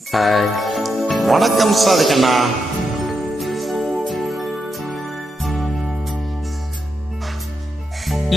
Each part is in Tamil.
ஹாய் வணக்கம் சாதிக்கண்ணா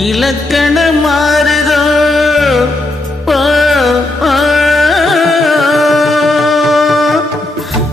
இலக்கண மாறுதோ.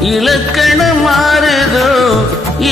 இலக்கண மாறுதோ?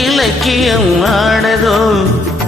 இலக்கியம் ஆனதோ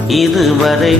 இதுவரை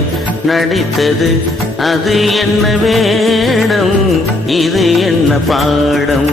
நடித்தது அது என்ன வேடம்? இது என்ன பாடம்?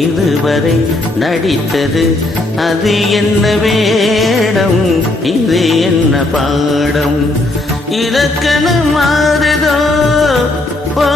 இதுவரை நடித்தது. அது என்ன வேடம்? இது என்ன பாடம்? இலக்கணம் மாறுதோ? ஓ,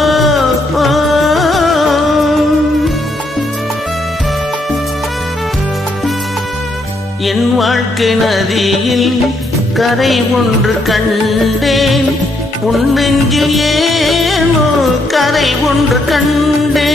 என் வாழ்க்கை நதியில் கரை ஒன்று கண்டேன். உன் நெஞ்சில் ஏனோ கரை ஒன்று கண்டேன்.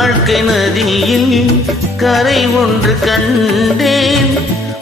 வாழ்க்கை நதியில் கரை ஒன்று கண்டேன்.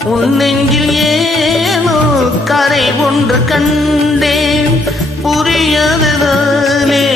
உன்னெங்கில் ஏனோ கரை ஒன்று கண்டேன். புரியாததாலே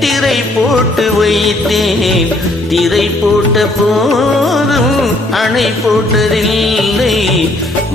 திரை போட்டு வைத்தேன். திரை போட்ட போதும் அணை போட்டதில்லை.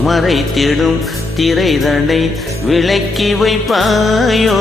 மறைத்திடும் திரைதடை விளக்கி வைப்பாயோ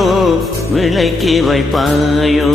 விளக்கி வைப்பாயோ.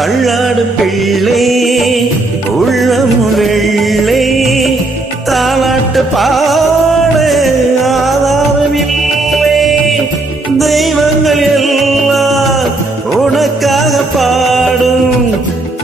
தள்ளாடு பிள்ளை உள்ளம் வெள்ளை. தாளாட்டு பாட ஆதாரமில்லை தெய்வங்கள் எல்லாம் உனக்காக பாடும்.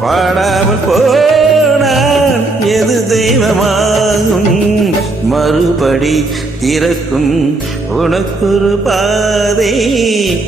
பாடாமல் போனால் எது தெய்வமாகும்? மறுபடி திறக்கும் உனக்கொரு பாதை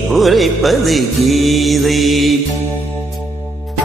உரைப்பது கீதை.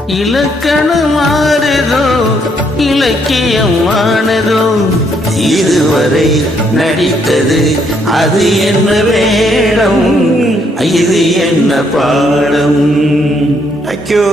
இலக்கணம் மாறுதோ இலக்கியம் ஆனதோ இதுவரை நடித்தது அது என்ன வேடம்? இது என்ன பாடம்? ஐயோ